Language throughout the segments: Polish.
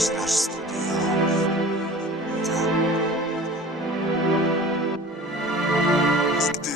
Nasz studio. Nigdy.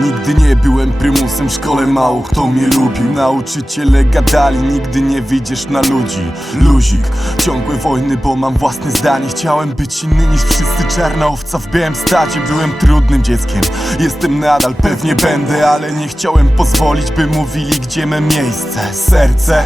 Nigdy nie byłem prymusem, w szkole mało kto mnie lubił. Nauczyciele gadali, nigdy nie wyjdziesz na ludzi. Luzik, ciągłe wojny, bo mam własne zdanie. Chciałem być inny niż wszyscy, czarna owca w białym stadzie Byłem trudnym dzieckiem, jestem nadal, pewnie będę Ale nie chciałem pozwolić, by mówili, gdzie me miejsce. Serce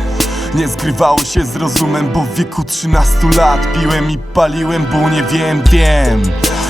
nie zgrywało się z rozumem, bo w wieku 13 lat Piłem i paliłem, bo nie wiem, wiem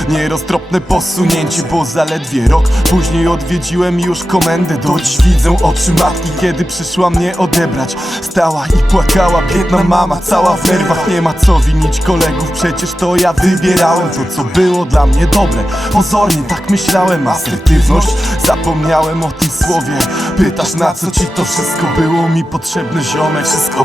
Nieroztropne posunięcie, bo zaledwie rok Później odwiedziłem już komendę. Do dziś widzę oczy matki, kiedy przyszła mnie odebrać. Stała i płakała, biedna mama, cała w nerwach. Nie ma co winić kolegów, przecież to ja wybierałem To co było dla mnie dobre, pozornie tak myślałem Asertywność, zapomniałem o tym słowie. Pytasz na co ci to wszystko było mi potrzebne ziomek Wszystko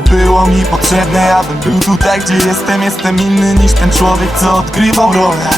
było mi potrzebne, abym był tutaj gdzie jestem. Jestem inny niż ten człowiek, co odgrywał rolę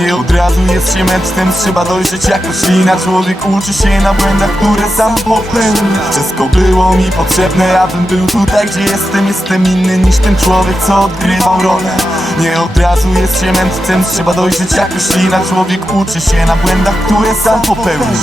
Nie od razu jest się mędrcem, trzeba dojrzeć jakoś lina Człowiek uczy się na błędach, które sam popełnił. Wszystko było mi potrzebne, abym był tutaj gdzie jestem. Jestem inny niż ten człowiek, co odgrywał rolę. Nie od razu jest się mędrcem, trzeba dojrzeć jakoś lina Człowiek uczy się na błędach, które sam popełnił.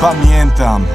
Pamiętam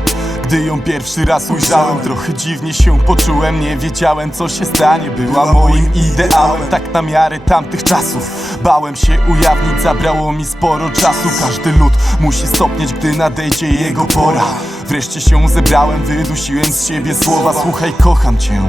gdy ją pierwszy raz ujrzałem Trochę dziwnie się poczułem Nie wiedziałem co się stanie. Była moim ideałem Tak na miarę tamtych czasów. Bałem się ujawnić Zabrało mi sporo czasu. Każdy lud musi stopnieć Gdy nadejdzie jego pora Wreszcie się zebrałem Wydusiłem z siebie słowa. Słuchaj kocham cię.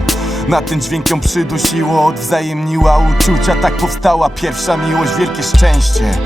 Na ten dźwięk ją przydusiło, odwzajemniła uczucia. Tak powstała pierwsza miłość, wielkie szczęście.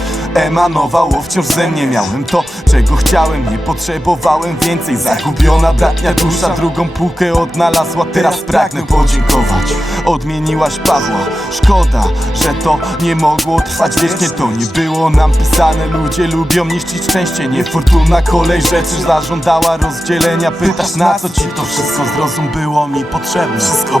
Emanowało wciąż ze mnie Miałem to, czego chciałem. Nie potrzebowałem więcej Zagubiona bratnia dusza. Drugą półkę odnalazła Teraz pragnę podziękować. Odmieniłaś Pawła. Szkoda, że to nie mogło trwać wiecznie. To nie było nam pisane. Ludzie lubią niszczyć szczęście. Niefortuna kolej rzeczy zażądała rozdzielenia Pytasz na co ci to wszystko zrozum? Było mi potrzebne. Wszystko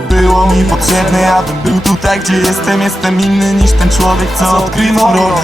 było mi potrzebne, abym był tutaj gdzie jestem. Jestem inny niż ten człowiek, co odgrywał rolę.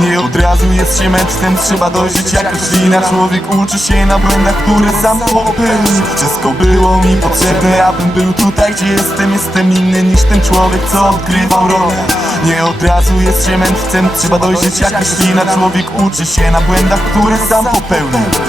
Nie od razu jest się mędrcem, trzeba dojrzeć jakoś lina. Człowiek uczy się na błędach, które sam popełnił. Wszystko było mi potrzebne, abym był tutaj gdzie jestem. Jestem inny niż ten człowiek, co odgrywał rolę. Nie od razu jest się mędrcem, trzeba dojrzeć jakoś lina. Człowiek uczy się na błędach, które sam popełnił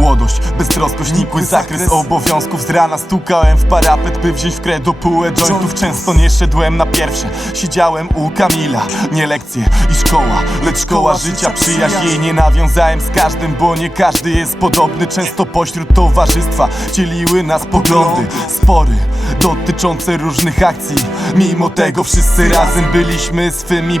Młodość, beztroskość, nikły zakres obowiązków. Z rana stukałem w parapet, by wziąć w kredo półę jointów. Często nie szedłem na pierwsze, siedziałem u Kamila. Nie lekcje i szkoła, lecz szkoła życia. Przyjaźń. jej nie nawiązałem z każdym, bo nie każdy jest podobny. Często pośród towarzystwa dzieliły nas poglądy Spory, dotyczące różnych akcji. Mimo tego wszyscy razem byliśmy swymi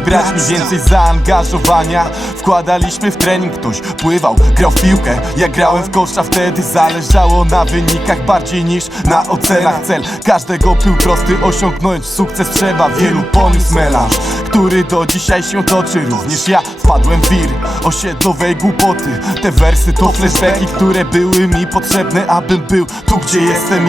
braćmi. Więcej zaangażowania wkładaliśmy w trening. Ktoś pływał, grał w piłkę, ja grałem w kosza Wtedy zależało na wynikach bardziej niż na ocenach Cel. Każdego był prosty, osiągnąć sukces trzeba. Wielu poniósł melanż, który do dzisiaj się toczy. Również ja wpadłem w wir osiedlowej głupoty. Te wersy to flashbacki, które były mi potrzebne Abym był tu gdzie jestem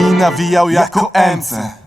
i nawijał jako MC